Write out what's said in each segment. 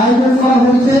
আয়োজন করা হয়েছে।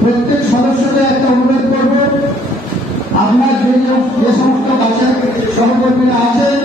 প্রত্যেক সদস্যকে একটা অনুরোধ করব, আপনার যে যে সমস্ত কাছের সহকর্মীরা আছেন,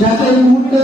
যাতে এই মুহূর্তে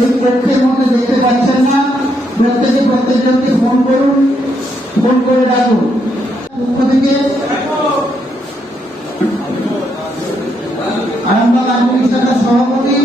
এই কক্ষের মধ্যে দেখতে পাচ্ছেন না, প্রত্যেকে প্রত্যেকজনকে ফোন করুন, ফোন করে ডাকুন। পক্ষ থেকে আরামবাগ আঞ্চলিক শাখার সভাপতি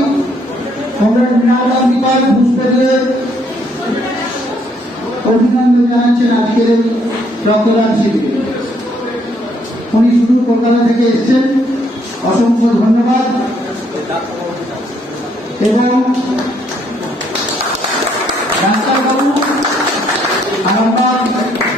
কমরেড মৃণাল অম্বিকার পুষ্পেদের অভিনন্দন জানাচ্ছেন আজকের রক্তদান শিবিরে। উনি শুধু কলকাতা থেকে এসেছেন। অসংখ্য ধন্যবাদ। এবং ডাক্তারবাবু, আরামবাগ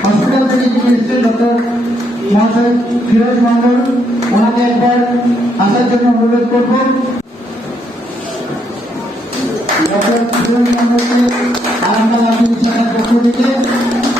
হসপিটাল থেকে যিনি এসেছেন ডক্টর মহাশয় ফিরোজ মন্ডল ওনাকে একবার আসার জন্য অনুরোধ করব। ডক্টর ফিরোজ মন্ডলকে আরামবাগ আঞ্চলিক শাখার পক্ষ থেকে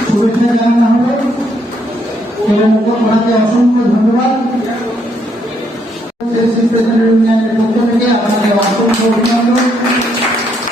শুভেচ্ছা জানানো হবে এবং ওনাকে অসংখ্য ধন্যবাদ। ইউনিয়নের পক্ষ থেকে আপনাকে অসংখ্য অভিনন্দন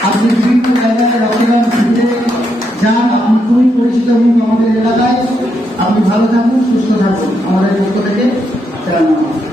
আপনি বিভিন্ন জায়গায় রক্তদান যান আপনি খুবই পরিচিত মুখ আমাদের এলাকায় আপনি ভালো থাকুন সুস্থ থাকুন আমাদের পক্ষ থেকে জানানো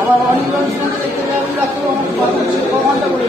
আবার অনির্বাণ সঙ্গে দেখতে ক ঘণ্টা করে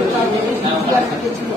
ছিল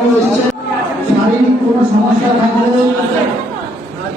কোনো শারীরিক কোনো সমস্যা থাকলে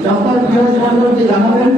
ডক্টর জানাবেন।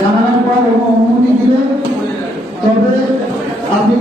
জানানোর পর ও অনুমতি দিলে তবে আপনি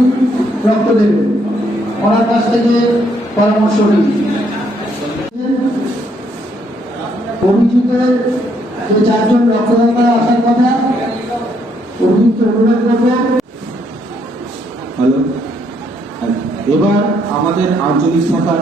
রক্ত দেবেন। ওনার কাছ থেকে পরামর্শ নিন। অভিজিতের যে চারজন আসার কথা অভিযুক্ত অনুরোধ করব হ্যালো? এবার আমাদের আঞ্চলিক শাখার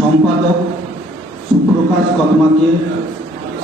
সম্পাদক সুপ্রকাশ কদমাকে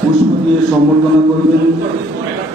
পুষ্প দিয়ে সম্বর্ধনা করবেন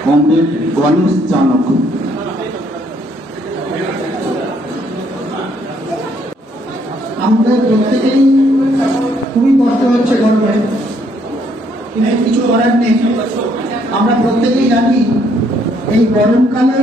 কমরেড গণেশ চাণক্য। আমাদের প্রত্যেকেই খুবই কষ্ট হচ্ছে গরমে কিন্তু কিছু করার নেই। আমরা প্রত্যেকেই জানি, এই গরমকালে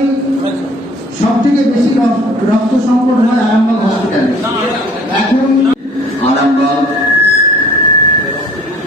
সব থেকে বেশি রক- রক্ত সংকট হয় আরামবাগ হসপিটালে এখন আরামবাগ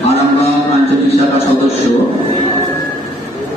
আরামবাগ আঞ্চলিক শাখা সদস্য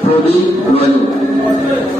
প্রদীপ রয়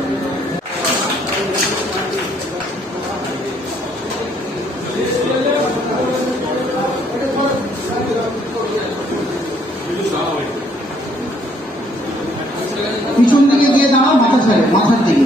মাথার দিকে।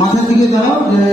মাথার দিকে দাঁড়াও যে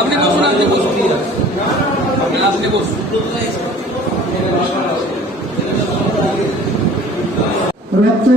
আপনি বসুন আপনি বসুন আপনি বসুন। রক্ত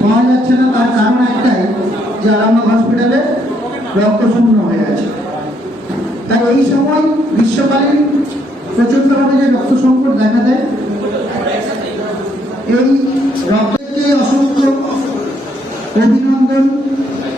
পাওয়া যাচ্ছে না তার কারণ একটাই যে আরামবাগ হসপিটালে রক্ত শূন্য হয়ে আছে তাই এই সময় গ্রীষ্মকালীন প্রচন্ডভাবে যে রক্ত সংকট দেখা দেয় এই রক্তকে অসংখ্য অভিনন্দন,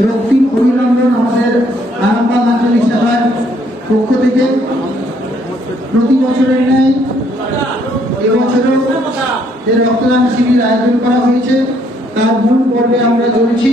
রক্তিম অভিনন্দন আমাদের আরামবাগ আঞ্চলিক শাখার পক্ষ থেকে। প্রতি বছরের ন্যায় এবছরও যে রক্তদান শিবির আয়োজন করা হয়েছে, তার মূল পর্বে আমরা চলছি।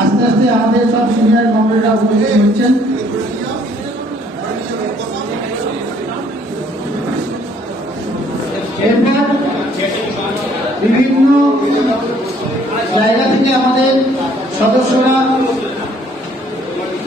আস্তে আস্তে আমাদের সব সিনিয়র মন্ডলরা উপস্থিত হয়েছেন জায়গা থেকে আমাদের সদস্যরা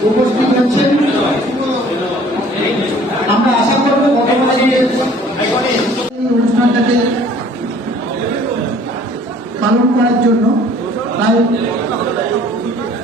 উপস্থিত হচ্ছেন। আমরা আশা করব অনুষ্ঠানটাকে পালন করার জন্য তাই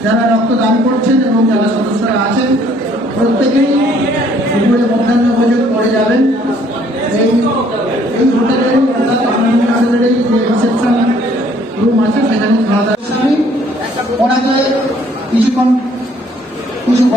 যারা রক্তদান করছেন এবং যারা সদস্যরা আছেন, প্রত্যেকেই দুপুরে মধ্যাহ্ন ভোজন করে যাবেন। এই এই হোটেলের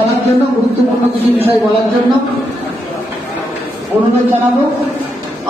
বলার জন্য, গুরুত্বপূর্ণ কিছু বিষয় বলার জন্য অনুরোধ জানাব।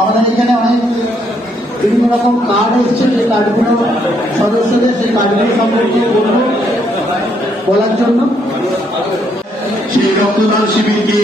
আমাদের এখানে অনেক বিভিন্ন রকম কার্ড এসছে, সেই কার্ডগুলো সদস্যদের, সেই কার্ডগুলো সম্পর্কে বলব বলার জন্য। সেই রক্তদান শিবিরকে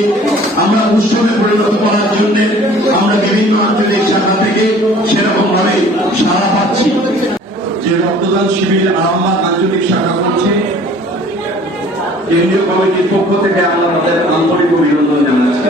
আমরা উৎসবে পরিণত করার জন্য আমরা বিভিন্ন আঞ্চলিক শাখা থেকে সেরকম ভাবে সাড়া পাচ্ছি। যে রক্তদান শিবির আরামবাগ আঞ্চলিক শাখা করছে কেন্দ্রীয় কমিটির পক্ষ থেকে আমরা তাদের আন্তরিক অভিনন্দন জানাচ্ছি।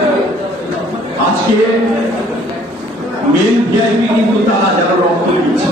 আজকে মেন ভিআইপি কিন্তু তারা যারা রক্ত দিচ্ছে।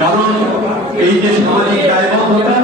কারণ এই যে সামাজিক দায়বদ্ধতা,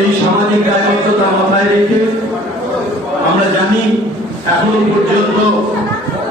এই সামাজিক দায়বদ্ধতা মাথায় রেখে আমরা জানি এখনও পর্যন্ত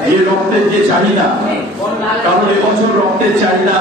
যে রক্তের যে চাহিদা কারণ এবছর রক্তের চাহিদা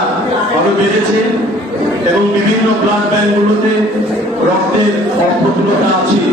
আরও বেড়েছে এবং বিভিন্ন ব্লাড ব্যাংকগুলোতে রক্তের অপ্রতুলতা আছে।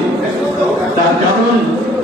তার কারণ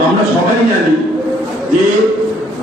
আমরা সবাই জানি যে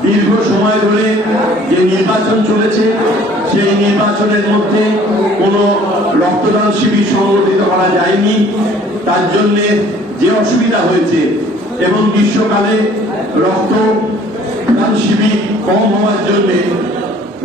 দীর্ঘ সময় ধরে যে নির্বাচন চলেছে, সেই নির্বাচনের মধ্যে কোনো রক্তদান শিবির সংগঠিত করা যায়নি। তার জন্য যে অসুবিধা হয়েছে এবং গ্রীষ্মকালে রক্তদান শিবির কম হওয়ার জন্য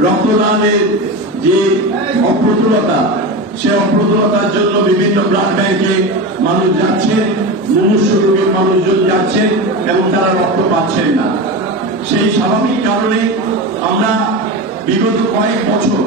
রক্তদানের যে অপ্রতুলতা, সে অপ্রতুলতার জন্য বিভিন্ন ব্লাড ব্যাংকে মানুষ যাচ্ছেন মুমূর্ষু রোগীর মানুষজন যাচ্ছেন এবং তারা রক্ত পাচ্ছেন না। সেই স্বাভাবিক কারণে আমরা বিগত কয়েক বছর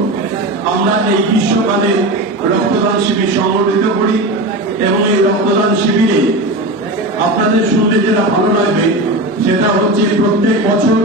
আমরা এই গ্রীষ্মকালে রক্তদান শিবির সংগঠিত করি এবং এই রক্তদান শিবিরে আপনাদের শুনলে যেটা ভালো লাগবে সেটা হচ্ছে প্রত্যেক বছর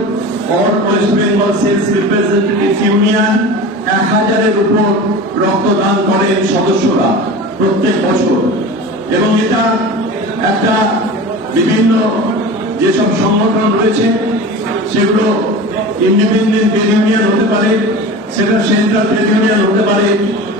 all West Bengal sales representative union এক হাজারের উপর রক্তদান করেন সদস্যরা প্রত্যেক বছর। এবং এটা একটা বিভিন্ন যেসব সংগঠন রয়েছে, সেগুলো ইন্ডিপেন্ডেন্ট ট্রেড ইউনিয়ন হতে পারে, সেটা সেন্ট্রাল ট্রেড ইউনিয়ন হতে পারে,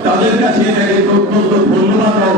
তাদের কাছে এটাকে অত্যন্ত ধন্যবাদ হব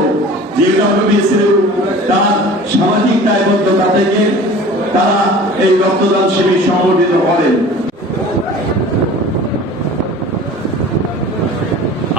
যে ডব্লিউবিএসির তার সামাজিক দায়বদ্ধতা থেকে তারা এই রক্তদান শিবির সংগঠিত করেন।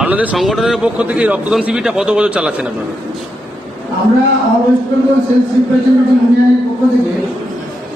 আপনাদের সংগঠনের পক্ষ থেকে এই রক্তদান শিবিরটা কত বছর চালাচ্ছেন আপনারা? আমরা all West Bengal sales representative ইউনিয়নের পক্ষ থেকে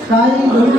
প্রায়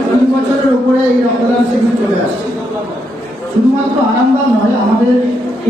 কুড়ি বছরের উপরে এই রক্তদান শিবির চলে আসছে। শুধুমাত্র আরামবাগ নয় আমাদের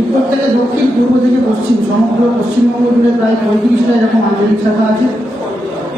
উত্তর থেকে দক্ষিণ পূর্ব থেকে পশ্চিম সমগ্র পশ্চিমবঙ্গ জুড়ে প্রায় পঁয়ত্রিশটা এরকম আঞ্চলিক শাখা আছে।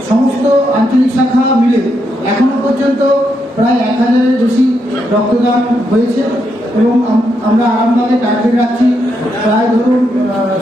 সমস্ত আঞ্চলিক শাখা মিলে এখনও পর্যন্ত প্রায় এক হাজারের বেশি রক্তদান হয়েছে এবং আম- আমরা আরামবাগে টার্গেট রাখছি প্রায় ধরুন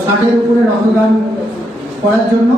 ষাটের উপরে রক্তদান করার জন্য।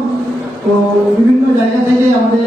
তো বিভিন্ন জায়গা থেকে আমাদের